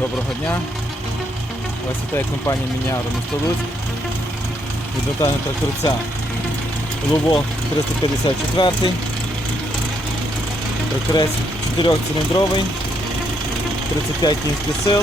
Доброго дня. Вас вітає компанія Мініару місто Луцьк. Відмотаємо тракторця Лово 354. Тракторець 4-циліндровий, 35 кінських сил.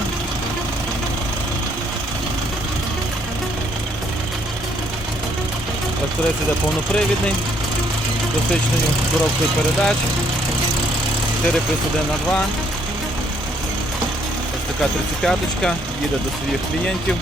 Тракторець іде повнопривідний, з класичною коробкою передач. 4 плюс 1 на 2. Така 35-ка, їде до своїх клієнтів.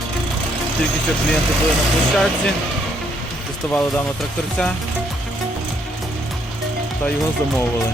Тільки що клієнти були на площадці, тестували даного тракторця та його замовили.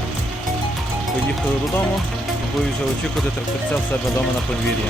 Поїхали додому і будуть вже очікувати тракторця в себе вдома на подвір'ї.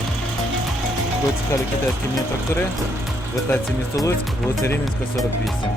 Коли цікаві китайські міні-трактори, звертайтеся в місто Луцьк, вулиця Рівненська, 48.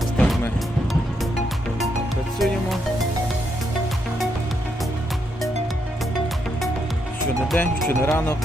Ось так ми працюємо. Щонедень, ранок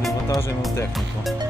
відвантажуємо техніку.